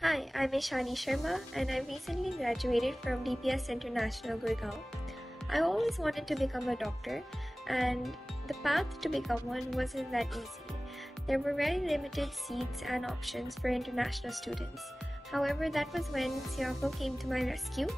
Hi, I'm Aishani Sharma and I recently graduated from DPS International Gurgaon. I always wanted to become a doctor and the path to become one wasn't that easy. There were very limited seats and options for international students. However, that was when Cialfo came to my rescue.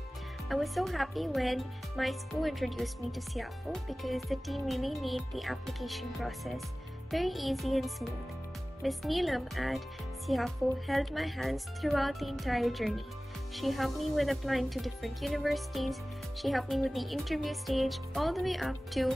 I was so happy when my school introduced me to Cialfo because the team really made the application process very easy and smooth. Miss Neelam at Cialfo held my hands throughout the entire journey. She helped me with applying to different universities, she helped me with the interview stage, all the way up to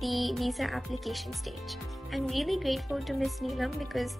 the visa application stage. I'm really grateful to Miss Neelam because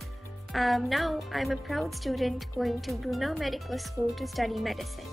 um, now I'm a proud student going to Brunel Medical School to study medicine.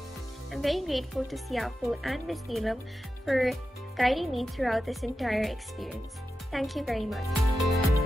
I'm very grateful to Cialfo and Miss Neelam for guiding me throughout this entire experience. Thank you very much.